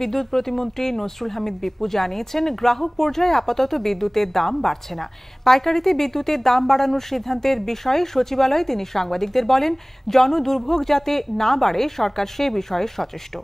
বিদ্যুৎ প্রতিমন্ত্রী নসরুল হামিদ বিপু জানিয়েছেন, গ্রাহক পর্যায়ে আপাতত বিদ্যুতের দাম বাড়ছে না। পাইকারিতে বিদ্যুতের দাম বাড়ানোর সিদ্ধান্তের বিষয়ে সচিবালয়ে তিনি সাংবাদিকদের বলেন, জনদুর্ভোগ যাতে না বাড়ে, সরকার সে বিষয়ে সচেষ্ট।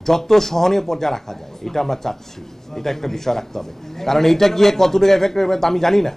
যত সহনীয় পর্যায়ে রাখা যায়, এটা আমরা চাচ্ছি, এটা একটা বিষয় রাখতে হবে। কারণ এটা গিয়ে কতটুকু এফেক্ট করবে আমি জানি না।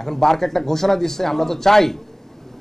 এখন বার্ক একটা ঘোষণা দিচ্ছে, আমরা তো চাই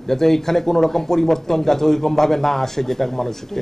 যাতে এইখানে কোনো রকম পরিবর্তন যাতে ওইরকম ভাবে না আসে, যেটা মানুষকে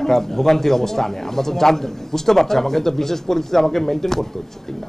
একটা ভোগান্তির অবস্থা আনে আমরা তো জান বুঝতে পারছি, আমাকে তো বিশেষ পরিস্থিতি আমাকে মেনটেন করতে হচ্ছে, ঠিক না?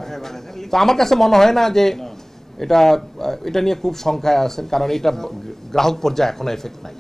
তো আমার কাছে মনে হয় না যে এটা এটা নিয়ে খুব সংখ্যায় আছেন, কারণ এটা গ্রাহক পর্যায়ে এখনও এফেক্ট নাই।